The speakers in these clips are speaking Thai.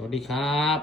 สวัสดีครับ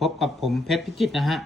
พบกับผมเพชรพิจิตนะฮะ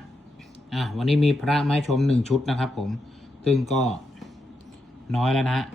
อะวันนี้มีพระไม้ชมหนึ่งชุดนะครับผม ซึ่งก็น้อยแล้วนะฮะ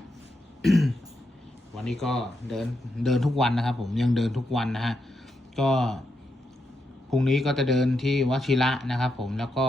วันนี้ก็เดินเดินทุกวันนะครับ ผมยังเดินทุกวันนะฮะ ก็พรุ่งนี้ก็จะเดินที่วชิระนะครับ ผมแล้วก็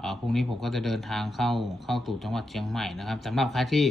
อ่อพรุ่งนี้ผมก็จะเดินทางเข้าเข้าตู่จังหวัดเชียงใหม่นะครับสำหรับใครที่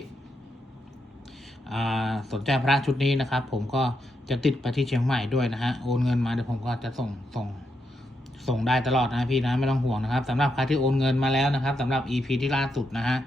สนใจพระชุดนี้นะครับ ผมก็จะติดไปที่เชียงใหม่ด้วยนะฮะโอนเงินมาเดี๋ยวผมก็จะส่งส่งส่งได้ตลอดนะพี่นะไม่ต้องห่วงนะครับสำหรับใครที่โอนเงินมาแล้วนะครับสำหรับ EP ที่ล่าสุดนะฮะ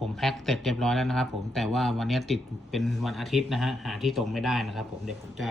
ผมแพ็คเสร็จเรียบร้อยแล้วนะครับ ผมแต่ว่าวันนี้ติดเป็นวันอาทิตย์นะฮะหาที่ส่งไม่ได้นะครับ ผมเดี๋ยวผมจะ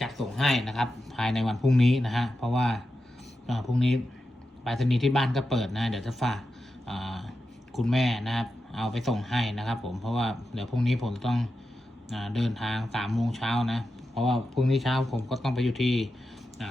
จัดส่งให้นะครับ ภายในวันพรุ่งนี้นะฮะเพราะว่าพรุ่งนี้ไปรษณีย์ที่บ้านก็เปิดนะ เดี๋ยวจะฝากคุณแม่นะครับ เอาไปส่งให้นะครับผมเพราะว่าเดี๋ยวพรุ่งนี้ผมต้องอเดินทางสามโมงเช้านะ เพราะว่าพรุ่งนี้เช้าผมก็ต้องไปอยู่ที่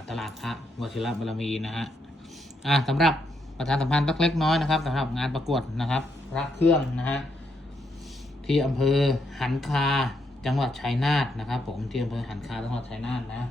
ตลาดพระวชิรบารมีนะฮะอ่าสำหรับประชานสัมพันธ์เล็กน้อยนะครับสำหรับงานประกวดนะครับพระเครื่องนะฮะที่อำเภอหันคาจังหวัดชัยนาทนะครับ ผมที่อำเภอหันคาจังหวัดชัยนาทนะ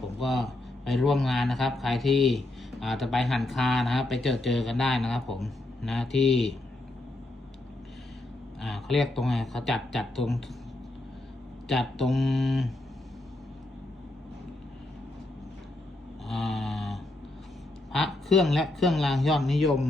ผมก็ไปร่วมงานนะครับ ใครที่อาจะไปหันคานะครับไปเจอเจอกันได้นะครับ ผมนะที่ อ่าเขาเรียกตรงไหนเขาจัดจัดตรง จัดตรงพระเครื่องและเครื่องรางยอดนิยม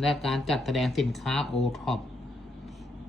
และการจัดแสดงสินค้าโอท็อป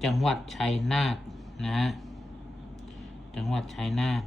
จังหวัดชัยนาทนะฮะจังหวัดชัยนาท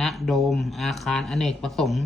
ณโดมอาคารอเนกประสงค์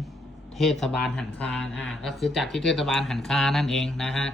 เทศบาลหันคาอ่าก็คือจัดที่เทศบาลหันคานั่นเองนะฮะ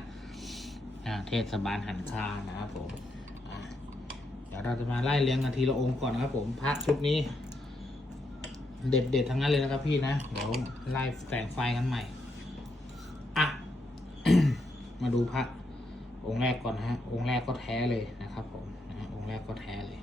เทศบาลหันคานะครับผมเดี๋ยวเราจะมาไล่เลี้ยงกันทีละองค์ก่อนนะครับ ผมพระชุดนี้ เด็ดๆทั้งนั้นเลยนะครับพี่นะเดี๋ยวไล่แสงไฟกันใหม่อะมาดูพระองค์แรกก่อนนะฮะองค์แรกก็แท้เลยนะครับ ผมนะองค์แรกก็แท้เลย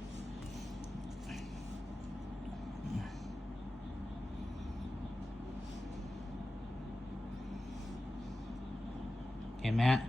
เห็นไหมฮะ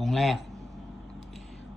องค์แรก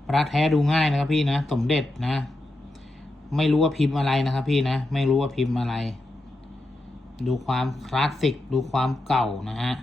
พระแท้ดูง่ายนะครับพี่นะ สมเด็จนะ ไม่รู้ว่าพิมพ์อะไรนะครับพี่นะ ไม่รู้ว่าพิมพ์อะไร ดูความคลาสสิก ดูความเก่านะฮะ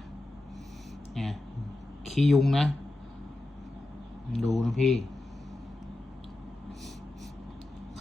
เนี่ยคียุงนะ ดูนะพี่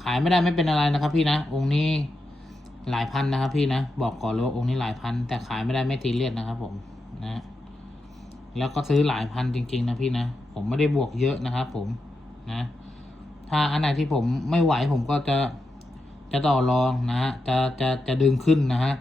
ขายไม่ได้ไม่เป็นอะไรนะครับพี่นะ องค์นี้หลายพันนะครับพี่นะ บอกก่อนเลยว่าองค์นี้หลายพัน แต่ขายไม่ได้ไม่ตีเลียดนะครับผมนะ แล้วก็ซื้อหลายพันจริง ๆ นะพี่นะ ผมไม่ได้บวกเยอะนะครับผมนะ ถ้าอันไหนที่ผมไม่ไหวผมก็จะจะต่อรองนะฮะจะจะจะดึงขึ้นนะฮะ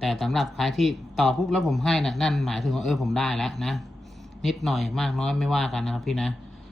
แต่สำหรับใครที่ต่อปุ๊บแล้วผมให้นะนั่นหมายถึงว่าเออผมได้แล้วนะนิดหน่อยมากน้อยไม่ว่ากันนะครับพี่นะ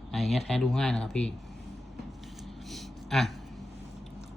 ไอย่างเงี้ยแท้ดูง่ายนะครับพี่อะ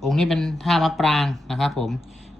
องค์นี้เป็นท่ามะปรางนะครับผม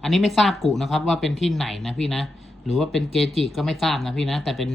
อันนี้ไม่ทราบกุนะครับว่าเป็นที่ไหนนะพี่นะ หรือว่าเป็นเกจิก็ไม่ทราบนะพี่นะ แต่เป็น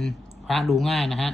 พระดูง่ายนะฮะ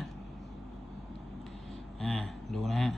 อ่า ดูนะฮะ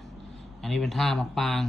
อันนี้เป็นท่ามะปาง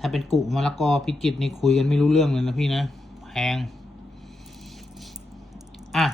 ถ้าเป็นกุมะละกอพิจิตนี่คุยกันไม่รู้เรื่องเลยนะพี่นะ แพง อะ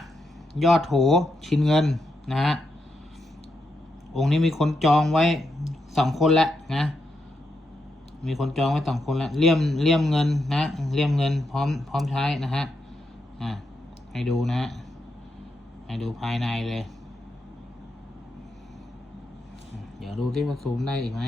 ยอดโถชิ้นเงินนะฮะ องค์นี้มีคนจองไว้สองคนแล้วนะ มีคนจองไว้สองคนแล้วเลี่ยมเลี่ยมเงินนะ เลี่ยมเงินพร้อมพร้อมใช้นะฮะ อะให้ดูนะฮะ ให้ดูภายในเลย เดี๋ยวดูที่ว่าซูมได้อีกไหม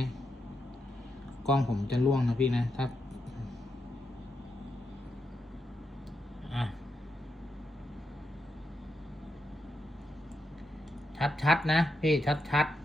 กล้องผมจะล่วงนะพี่นะ ถ้าอะชัดๆนะ พี่ ชัดๆ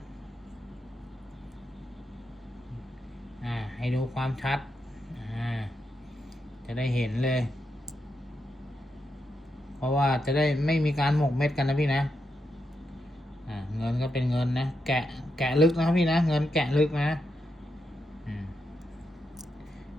อ่า ให้ดูความชัด อ่า จะได้เห็นเลย เพราะว่าจะได้ไม่มีการหมกเม็ดกันนะพี่นะเงินก็เป็นเงินนะ แกะแกะลึกนะครับพี่นะ เงินแกะลึกนะ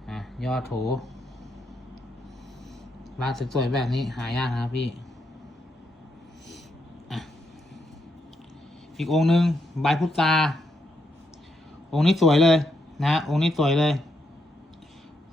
อะยอดถูร้านสวยๆแบบนี้หายากนะครับพี่อีกองค์หนึ่งใบพุทราองค์นี้สวยเลยนะองค์นี้สวยเลย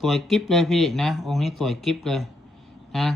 สวยกิฟเลยพี่นะองค์นี้สวยกิฟเลยนะ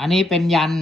อันนี้เป็นยัน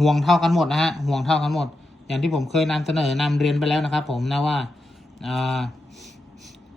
ห่วงเท่ากันหมดนะฮะห่วงเท่ากันหมด อย่างที่ผมเคยนำเสนอนำเรียนไปแล้วนะครับ ผมนะว่า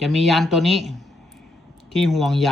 จะมียันตัวนี้ ที่ห่วงใย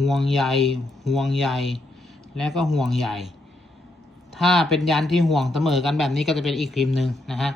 ห่วงใยห่วงใยและก็ห่วงใยถ้าเป็นยันที่ห่วงเสมอกันแบบนี้ก็จะเป็นอีกพิมพ์หนึ่งนะฮะ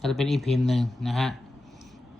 ก็จะเป็นอีกพิมพ์หนึ่งนะฮะ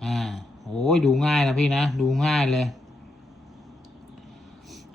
อ่าโอ้ยดูง่ายนะพี่นะ ดูง่ายเลย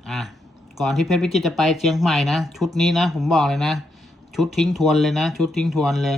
อะ ก่อนที่เพชรพิจิตจะไปเชียงใหม่นะชุดนี้นะ ผมบอกเลยนะ ชุดทิ้งทวนเลยนะ ชุดทิ้งทวนเลย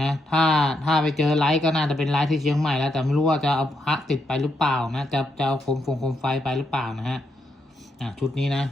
นะถ้าถ้าไปเจอไลท์ก็น่าจะเป็นไลท์ที่เชียงใหม่แล้ว แต่ไม่รู้ว่าจะเอาพระติดไปหรือเปล่านะจะจะเอาโคมฟงโคมไฟไปหรือเปล่านะฮะอะชุดนี้นะ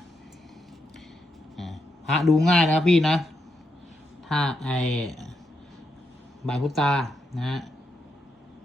อะพระดูง่ายนะครับพี่นะ ถ้าไอใบพุตานะฮะ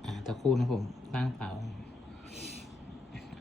อะตะครู่นะผมตั้งเป๋า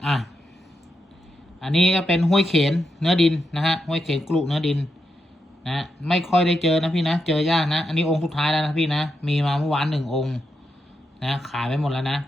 อะ อันนี้ก็เป็นห้วยเขนเนื้อดินนะฮะห้วยเขนกรุเนื้อดินนะไม่ค่อยได้เจอนะพี่นะ เจอยากนะ อันนี้องค์สุดท้ายแล้วนะพี่นะ มีมาเมื่อวานหนึ่งองค์นะขายไปหมดแล้วนะ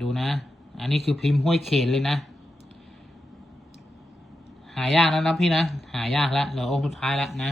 ดูนะ อันนี้คือพิมพ์ห้วยเขนเลยนะ หายากแล้วนะพี่นะ หายากแล้วเหลือองค์สุดท้ายแล้วนะ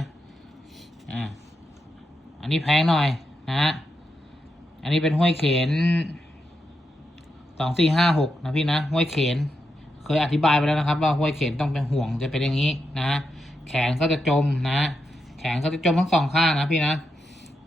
อ่าอันนี้แพงหน่อยนะฮะอันนี้เป็นห้วยเขนสองสี่ห้าหกนะพี่นะห้วยเขน เคยอธิบายไปแล้วนะครับ ว่าห้วยเข็นต้องเป็นห่วงจะเป็นอย่างนี้นะ แขนก็จะจมนะ แขนก็จะจมทั้งสองข้างนะพี่นะ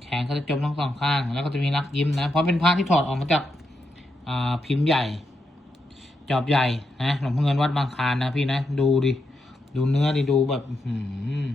แขนก็จะจมทั้งสองข้าง แล้วก็จะมีรักยิ้มนะ เพราะเป็นผ้าที่ถอดออกมาจากาพิมพ์ใหญ่ จอบใหญ่นะหลวงพ่อเงินวัดบางคานนะพี่นะ ดูดิ ดูเนื้อดิ ดูแบบอื้อหือ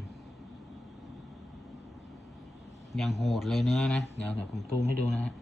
ยังโหดเลยเนื้อนะ เดี๋ยวเดี๋ยวผมตูมให้ดูนะฮะ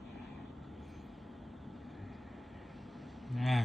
อ่า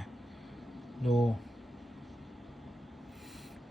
ดู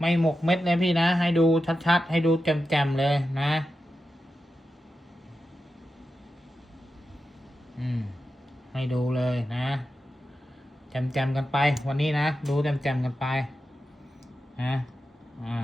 ไม่หมกเม็ดเลยพี่นะ ให้ดูชัดๆ ให้ดูแจ่มๆเลยนะ อืม ให้ดูเลยนะแจ่มๆกันไป วันนี้นะ ดูแจ่มๆกันไป นะ อ่า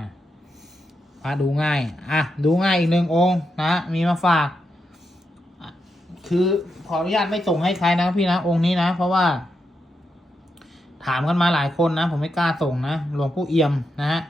พาดูง่าย อะ ดูง่ายอีกหนึ่งองค์นะ มีมาฝาก คือขออนุญาตไม่ส่งให้ใครนะพี่นะ องค์นี้นะ เพราะว่า ถามกันมาหลายคนนะ ผมไม่กล้าส่งนะหลวงปู่เอี่ยมนะฮะ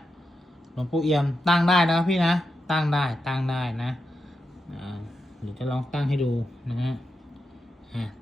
หลวงปู่เอี่ยมตั้งได้นะครับพี่นะตั้งได้ตั้งได้นะเดี๋ยวจะลองตั้งให้ดูนะฮะ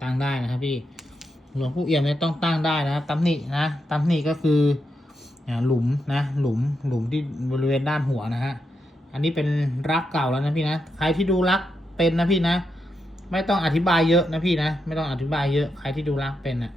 ตั้งได้นะครับพี่หลวงปู่เอี่ยมเนี่ยต้องตั้งได้นะตำหนินะตำหนิก็คืออหลุมนะหลุมหลุมที่บริเวณด้านหัวนะฮะอันนี้เป็นรักเก่าแล้วนะพี่นะใครที่ดูรักเป็นนะพี่นะ ไม่ต้องอธิบายเยอะนะพี่นะ ไม่ต้องอธิบายเยอะใครที่ดูรักเป็นนะ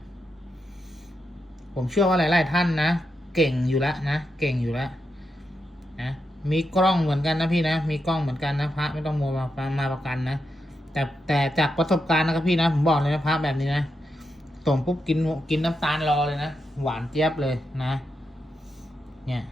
ผมเชื่อว่าหลาย ๆ ท่านนะ เก่งอยู่แล้วนะ เก่งอยู่แล้วนะ มีกล้องเหมือนกันนะพี่นะ มีกล้องเหมือนกันนะพระไม่ต้องมัวมามามาประกันนะ แต่แต่จากประสบการณ์นะครับพี่นะ ผมบอกเลยนะพระแบบนี้นะ ส่งปุ๊บกินกินน้ำตาลรอเลยนะ หวานเจี๊ยบเลยนะ เนี่ย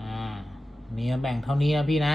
อ่ามีแบ่งเท่านี้นะพี่นะ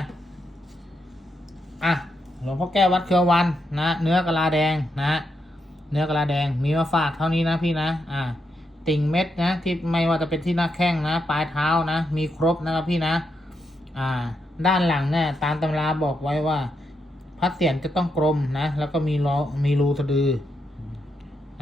อะ หลวงพ่อแก้ววัดเครือวันนะ เนื้อกะลาแดงนะ เนื้อกะลาแดงมีมาฝากเท่านี้นะพี่นะ อ่า ติ่งเม็ดนะที่ไม่ว่าจะเป็นที่หน้าแข้งนะ ปลายเท้านะ มีครบนะครับพี่นะ อ่า ด้านหลังเนี่ยตามตำราบอกไว้ว่าพัดเสียนจะต้องกลมนะ แล้วก็มีล้อมีรูสะดือ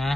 นะ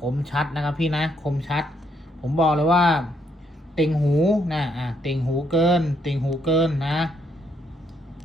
คมชัดนะครับพี่นะคมชัด ผมบอกเลยว่า ติ่งหูนะอ่าติ่งหูเกิน ติ่งหูเกินนะ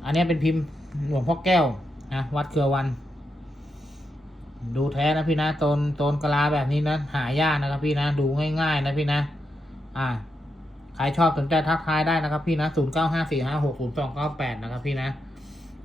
อันนี้เป็นพิมพ์หลวงพ่อแก้วนะวัดเครือวัน ดูแท้นะพี่นะโตนโตนกะลาแบบนี้นะหายากนะครับพี่นะดูง่ายๆนะพี่นะ อ่าใครชอบสนใจทักทายได้นะครับพี่นะศูนย์เก้าห้าสี่ห้าหกศูนย์สองเก้าแปดนะครับพี่นะ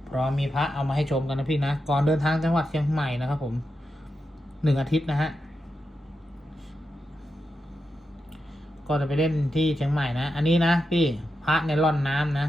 พร้อมมีพระเอามาให้ชมกันนะพี่นะก่อนเดินทางจังหวัดเชียงใหม่นะครับ ผมหนึ่งอาทิตย์นะฮะก็จะไปเล่นที่เชียงใหม่นะ อันนี้นะพี่พระในร่อนน้ำนะ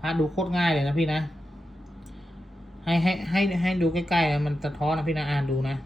พระดูโคตรง่ายเลยนะพี่นะ ให้ให้ให้ให้ดูใกล้ๆนะมันสะท้อนนะพี่นะอ่านดูนะ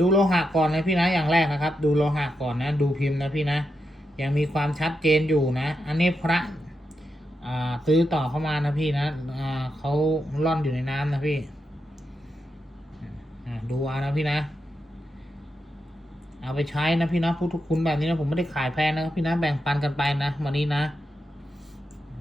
ดูโลหะก่อนนะพี่นะอย่างแรกนะครับ ดูโลหะก่อนนะ ดูพิมพ์นะพี่นะยังมีความชัดเจนอยู่นะ อันนี้พระอ่าซื้อต่อเข้ามานะพี่นะอ่าเขาล่อนอยู่ในน้ำนะพี่อ่าดูเอานะพี่นะ เอาไปใช้นะพี่นะพุทธคุณแบบนี้นะผมไม่ได้ขายแพงนะครับพี่นะแบ่งปันกันไปนะวันนี้นะ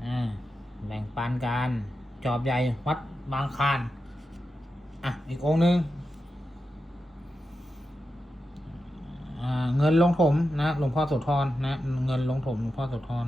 อ่าแบ่งปันกัน จอบใหญ่วัดบางคานอะอีกองหนึ่งเงินลงถมนะหลวงพ่อโสธรนะเงินลงถมหลวงพ่อโสธร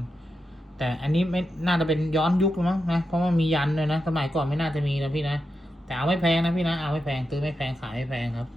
แต่อันนี้ไม่น่าจะเป็นย้อนยุคมั้งนะเพราะมันมียันเลยนะสมัยก่อนไม่น่าจะมีนะพี่นะแต่เอาไม่แพงนะพี่นะเอาไม่แพงซื้อไม่แพงขายไม่แพงครับ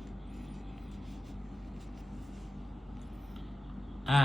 อะ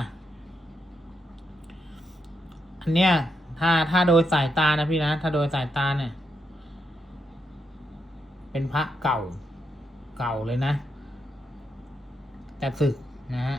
อันเนี้ย ถ้าถ้าโดยสายตานะพี่นะ ถ้าโดยสายตาเนี่ย เป็นพระเก่า เก่าเลยนะ แต่ศึกนะฮะ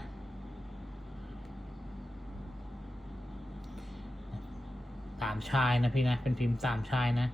สามชายนะพี่นะ เป็นพิมพ์สามชายนะ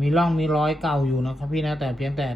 มีร่องมีรอยเก่าอยู่นะครับพี่นะ แต่เพียงแต่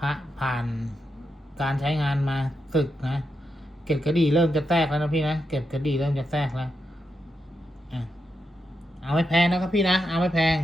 พระผ่านการใช้งานมาศึกนะ เกล็ดกระดีเริ่มจะแตกแล้วนะพี่นะ เกล็ดกระดีเริ่มจะแตกแล้วอะ เอาไม่แพงนะครับพี่นะ เอาไม่แพง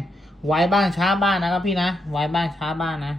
ไว้บ้างช้าบ้างนะครับพี่นะ ไว้บ้างช้าบ้างนะ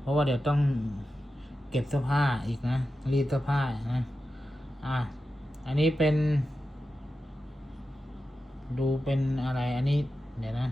เพราะว่าเดี๋ยวต้องเก็บเสื้อผ้าอีกนะ รีดเสื้อผ้านะ อะ อันนี้เป็น ดูเป็นอะไร อันนี้ เดี๋ยวนะ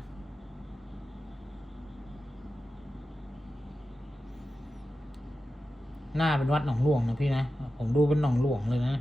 หน้าเป็นวัดหนองหลวงนะพี่นะ ผมดูเป็นหนองหลวงเลยนะ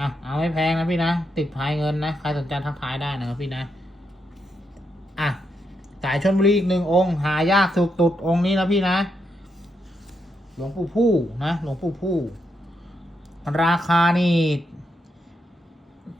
อะเอาไม่แพงนะพี่นะ ติดภายเงินนะใครสนใจทักทายได้นะครับพี่นะ อะสายชนบุรีอีกหนึ่งองค์หายากสุดตุดองค์นี้นะพี่นะ หลวงปู่ผู้นะหลวงปู่ผู้ ราคานี่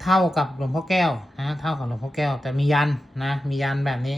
เท่ากับหลวงพ่อแก้วนะเท่ากับหลวงพ่อแก้ว แต่มียันนะมียันแบบนี้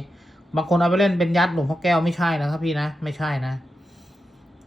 บางคนเอาไปเล่นเป็นยัดหลวงพ่อแก้วไม่ใช่นะครับพี่นะไม่ใช่นะ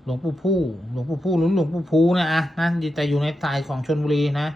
หลวงปู่ผู้หลวงปู่ผู้หรือหลวงปู่ภูนะอะนะแต่อยู่ในสายของชนบุรีนะ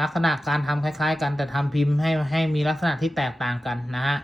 ลักษณะการทำคล้าย ๆ กันแต่ทำพิมพ์ให้ให้มีลักษณะที่แตกต่างกันนะฮะ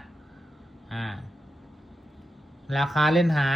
อ่าราคาเล่นหา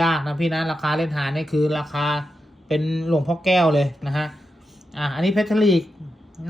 ยากนะพี่นะราคาเล่นหานี่คือราคาเป็นหลวงพ่อแก้วเลยนะฮะอ่าอันนี้เพชรลีก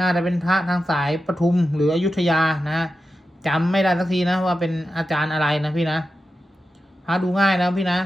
น่าจะเป็นพระทางสายปทุมหรืออยุธยานะฮะจำไม่ได้สักทีนะว่าเป็นอาจารย์อะไรนะพี่นะพระดูง่ายนะพี่นะ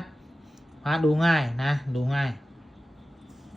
พระดูง่ายนะ ดูง่าย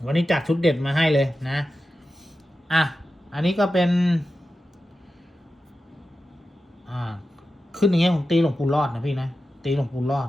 วันนี้จัดชุดเด็ดมาให้เลยนะ อะ อันนี้ก็เป็น อ่า ขึ้นอย่างเงี้ยผมตีหลวงปู่รอดนะพี่นะตีหลวงปู่รอด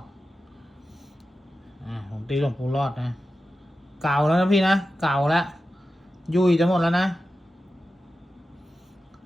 อ่าผมตีหลวงปู่รอดนะเก่าแล้วนะพี่นะเก่าแล้วยุ่ยจะหมดแล้วนะ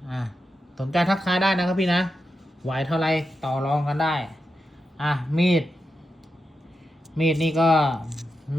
อ่าสนใจทักทายได้นะครับพี่นะไหวเท่าไรต่อรองกันได้ อะมีด มีดนี่ก็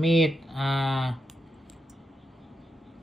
มีด อ่า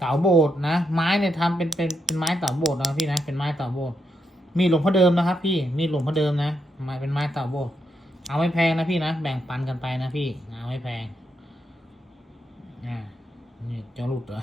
เต๋าโบดนะไม้เนี่ยทำเป็นเป็นเป็นไม้เต๋าโบดนะพี่นะเป็นไม้เต๋าโบดมีหลวงพ่อเดิมนะครับ พี่มีหลวงพ่อเดิมนะไม้เป็นไม้เต๋าโบดเอาไม่แพงนะพี่นะแบ่งปันกันไปนะพี่เอาไม่แพงอ่านี่เจ้าหลุดเหรอ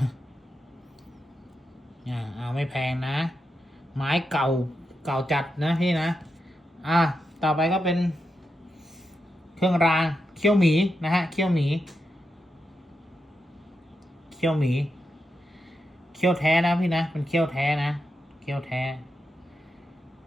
อ่าเอาไม่แพงนะ ไม้เก่าเก่าจัดนะพี่นะ อ่าต่อไปก็เป็น เครื่องรางเขี้ยวหมีนะฮะเขี้ยวหมีเขี้ยวหมี เขี้ยวแท้นะพี่นะเป็นเขี้ยวแท้นะเขี้ยวแท้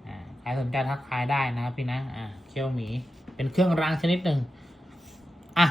อ่าใครสนใจทักทายได้นะครับพี่นะอ่าเขี้ยวหมีเป็นเครื่องรางชนิดหนึ่งอะ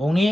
องค์นี้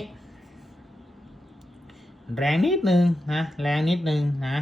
แรงนิดนึงนะแรงนิดนึงนะ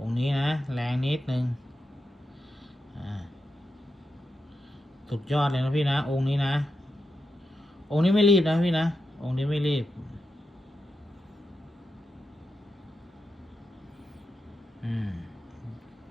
องค์นี้นะแรงนิดนึงอ่าสุดยอดเลยนะพี่นะ องค์นี้นะ องค์นี้ไม่รีบนะพี่นะ องค์นี้ไม่รีบ อืม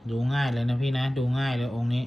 ดูง่ายเลยนะพี่นะ ดูง่ายเลยองค์นี้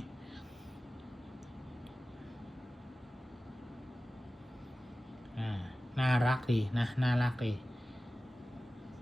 น่ารักดีนะ น่ารักดี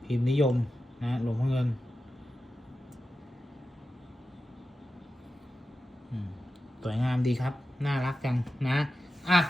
พิมพ์นิยมนะหลวงพ่อเงินสวยงามดีครับ น่ารักจังนะ อะ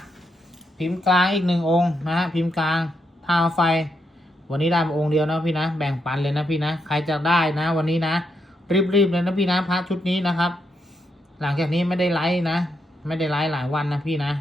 พิมพ์กลางอีกหนึ่งองค์นะฮะ พิมพ์กลางทาวไฟ วันนี้ได้มาองค์เดียวนะพี่นะ แบ่งปันเลยนะพี่นะ ใครจะได้นะ วันนี้นะ รีบๆเลยนะพี่นะพระชุดนี้นะครับ หลังจากนี้ไม่ได้ไลฟ์นะ ไม่ได้ไลฟ์หลายวันนะพี่นะ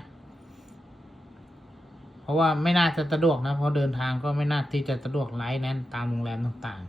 เพราะว่าไม่น่าจะสะดวกนะเพราะเดินทางก็ไม่น่าที่จะสะดวกไลฟ์นั้นตามโรงแรมต่าง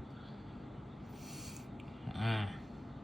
ๆ อ่า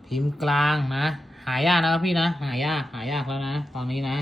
พิมพ์กลางนะ หายากนะครับพี่นะ หายากหายากแล้วนะ ตอนนี้นะ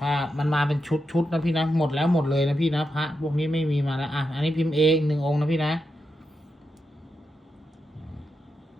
ถ้ามันมาเป็นชุดชุดนะพี่นะหมดแล้วหมดเลยนะพี่นะพระพวกนี้ไม่มีมาแล้วอะอันนี้พิมพ์เออีกหนึ่งองค์นะพี่นะ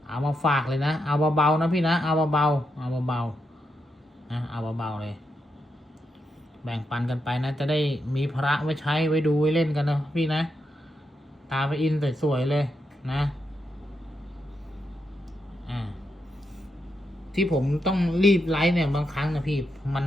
เอามาฝากเลยนะเอาเบาๆนะพี่นะเอาเบาๆเอาเบาๆนะเอาเบาๆเลย แบ่งปันกันไปนะ จะได้มีพระไว้ใช้ไว้ดูไว้เล่นกันนะพี่นะ ตาไปอินสวยๆเลยนะอ่าที่ผมต้องรีบไลฟ์เนี่ยบางครั้งนะพี่มัน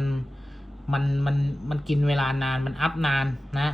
มันมันมันกินเวลานานมันอัพนานนะ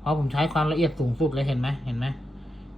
เพราะผมใช้ความละเอียดสูงสุดเลยเห็นไหมเห็นไหม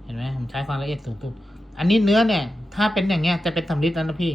เห็นไหมผมใช้ความละเอียดสูงสุด อันนี้เนื้อเนี่ย ถ้าเป็นอย่างเงี้ยจะเป็นสำริดแล้วนะพี่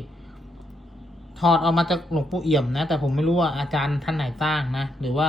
ถอดออกมาจากหลวงปู่เอี่ยมนะ แต่ผมไม่รู้ว่าอาจารย์ท่านไหนสร้างนะ หรือว่า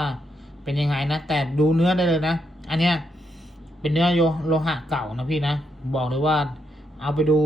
เป็นยังไงนะ แต่ดูเนื้อได้เลยนะ อันเนี้ยเป็นเนื้อโยโลหะเก่านะพี่นะ บอกเลยว่า เอาไปดู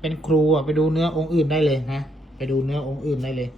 เป็นครูอะไปดูเนื้อองค์อื่นได้เลยนะ ไปดูเนื้อองค์อื่นได้เลย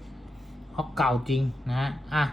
เพราะเก่าจริงนะฮะอะ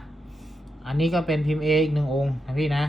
อันนี้ก็เป็นพิมพ์เออีกหนึ่งองค์นะพี่นะ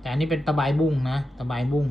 แต่อันนี้เป็นตะไบบุ้งนะตะไบบุ้ง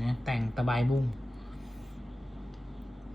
นะแต่งตะไบบุ้ง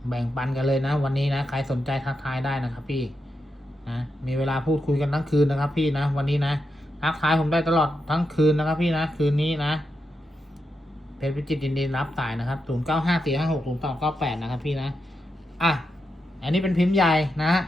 แบ่งปันกันเลยนะ วันนี้นะใครสนใจทักทายได้นะครับพี่นะมีเวลาพูดคุยกันทั้งคืนนะครับ พี่นะวันนี้นะทักทายผมได้ตลอดทั้งคืนนะครับ พี่นะคืนนี้นะเพจพิจิตรยินดีรับสายนะครับ0 9 5 4 5 6 0 2 9 8นะครับพี่นะ อะ อันนี้เป็นพิมพ์ใหญ่นะฮะ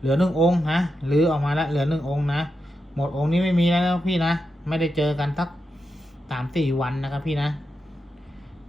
เหลือหนึ่งองค์นะหรือออกมาแล้วเหลือหนึ่งองค์นะหมดองค์นี้ไม่มีแล้วพี่นะไม่ได้เจอกันสักสามสี่วันนะครับพี่นะ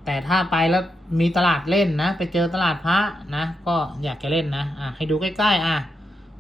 แต่ถ้าไปแล้วมีตลาดเล่นนะ ไปเจอตลาดพระนะ ก็อยากจะเล่นนะอะให้ดูใกล้ๆอะ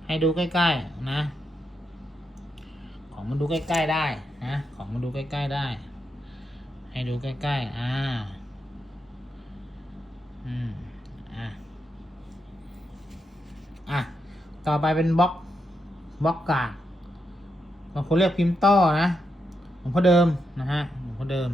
ให้ดูใกล้ๆนะ ของมันดูใกล้ๆได้นะของมันดูใกล้ๆได้ ให้ดูใกล้ๆอ่าอืม อะ อะ ต่อไปเป็นบล็อกบล็อกกากบางคนเรียกพิมพ์ต้อนะหลวงพ่อเดิมนะฮะหลวงพ่อเดิม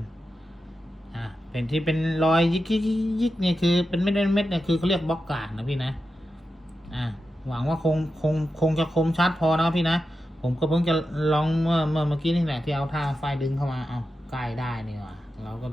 อะเป็นที่เป็นรอยยิกยิกยิกยิกเนี่ยคือ เป็นเม็ดเม็ดเนี่ยคือเขาเรียกบล็อกกากนะพี่นะอะหวังว่าคงคงคงจะคมชัดพอนะพี่นะผมก็เพิ่งจะลองเมื่อเมื่อเมื่อกี้นี่แหละที่เอาท่าไฟดึงเข้ามาเอาใกล้ได้นี่ว่าเราก็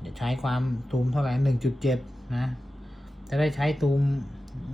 เดี๋ยวใช้ความตูมเท่าไหร่หนึ่งจุดเจ็ดนะ จะได้ใช้ตูม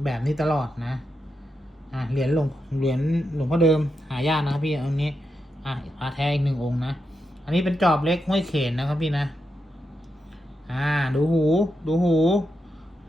แบบนี้ตลอดนะ อะเหรียญหลวงเหรียญหลวงพ่อเดิมหายากนะครับพี่อันนี้ อะพระแท้อีกหนึ่งองค์นะ อันนี้เป็นจอบเล็กห้วยเขนนะครับพี่นะ อ่า ดูหู ดูหู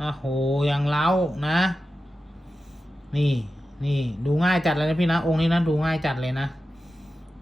อะโหอย่างเล้านะ นี่นี่ดูง่ายจัดเลยนะพี่นะองค์นี้นะดูง่ายจัดเลยนะ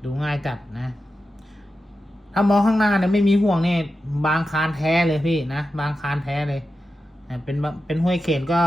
ดูง่ายจัดนะ ถ้ามองข้างหน้าเนี่ยไม่มีห่วงเนี่ยบางคานแท้เลยพี่นะบางคานแท้เลยเป็นเป็นห้วยเขนก็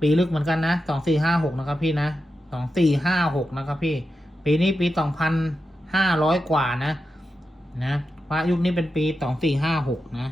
ปีลึกเหมือนกันนะสองสี่ห้าหกนะครับพี่นะสองสี่ห้าหกนะครับพี่ ปีนี้ปีสองพันห้าร้อยกว่านะ นะพระยุคนี้เป็นปีสองสี่ห้าหกนะ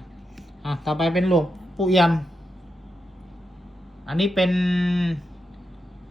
อะ ต่อไปเป็นหลวงปู่เอี่ยม อันนี้เป็น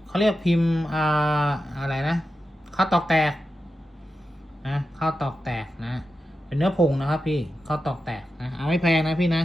เขาเรียกพิมพ์อ่าอะไรนะข้าวตอกแตกนะข้าวตอกแตกนะ เป็นเนื้อผงนะครับพี่ข้าวตอกแตกนะเอาไม่แพงนะพี่นะ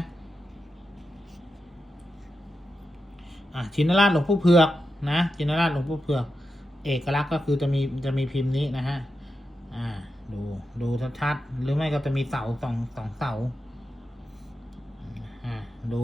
อะชินราชหลวงปู่เผือกนะชินราชหลวงปู่เผือก เอกลักษณ์ก็คือจะมีจะมีพิมพ์นี้นะฮะอ่าดูดูชัดๆหรือไม่ก็จะมีเสาสองสองเสาอ่าดู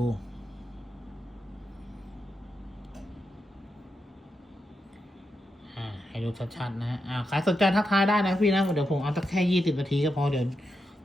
อ่าให้ดูชัดๆนะฮะอ่าใครสนใจทักทายได้นะพี่นะ เดี๋ยวผมเอาสักแค่ยี่สิบนาทีก็พอเดี๋ยว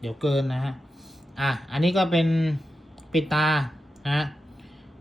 เดี๋ยวเกินนะฮะ อะ อันนี้ก็เป็นปิดตานะฮะ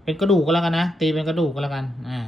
เป็นกระดูกก็แล้วกันนะตีเป็นกระดูกก็แล้วกันอ่า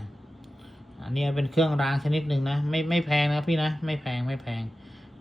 อันนี้เป็นเครื่องรางชนิดหนึ่งนะไม่ไม่แพงนะพี่นะไม่แพงไม่แพง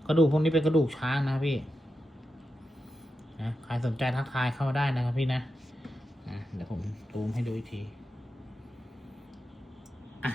กระดูกพวกนี้เป็นกระดูกช้างนะพี่นะใครสนใจทักทายเข้ามาได้นะครับพี่นะอะเดี๋ยวผมซูมให้ดูอีกที อะ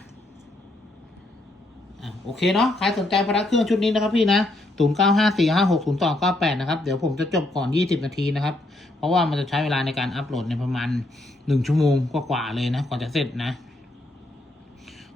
อะ โอเคเนาะใครสนใจพระเครื่องชุดนี้นะครับพี่นะศูนย์เก้าห้าสี่ห้าหกศูนย์สองเก้าแปดนะครับเดี๋ยวผมจะจบก่อนยี่สิบนาทีนะครับ เพราะว่ามันจะใช้เวลาในการอัปโหลดในประมาณหนึ่งชั่วโมงกว่าๆเลยนะกว่าจะเสร็จนะ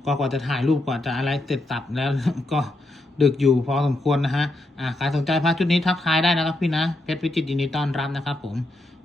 ก็กว่าจะถ่ายรูปกว่าจะอะไรเสร็จสับแล้วก็ดึกอยู่พอสมควรนะฮะอ่าใครสนใจพระชุดนี้ทักทายได้นะครับพี่นะเพชรพิจิตรยินดีต้อนรับนะครับ ผม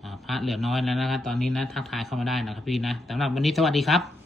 อ่าพระเหลือน้อยแล้วนะครับตอนนี้นะทักทายเข้ามาได้นะครับพี่นะสำหรับวันนี้สวัสดีครับ